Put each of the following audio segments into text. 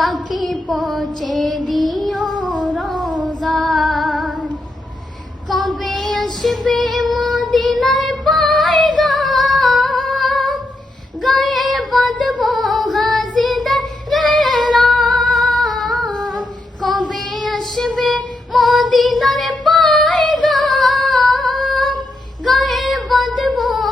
পাখি পচে দিও রোজার। কবে আসবে মদিনায় পাইগা গায়ে বাঁধবো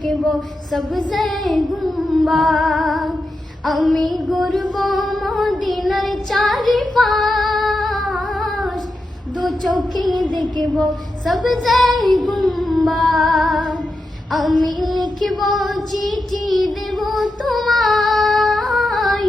চোখে দেখব সবজে গুম্বা আমি ঘুরব মদিনার চারিপাশ দু চোখে দেখব সবজে গুম্বা আমি লিখব চিঠি দেব তোমায়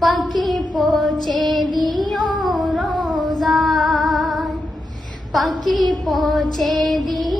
পাখি পৌঁছে দিও রোজায় পাখি পৌঁছে দিও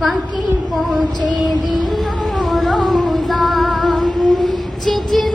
পাখি পৌঁছে দিও রোজা। চিঠির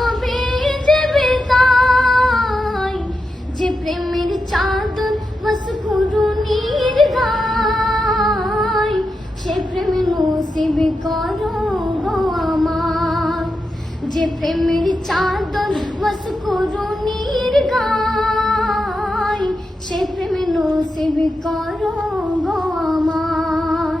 যে প্রেমের চাদর বস করুণীর গায়, সে প্রেম নসিব করো গো আমার।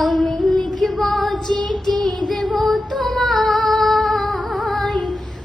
আমি লিখব চিঠি দেব তোমায়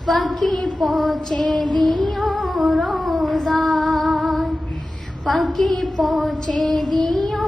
পাখি পৌঁছে দিও রোজায়। পাখি পৌঁছে দিও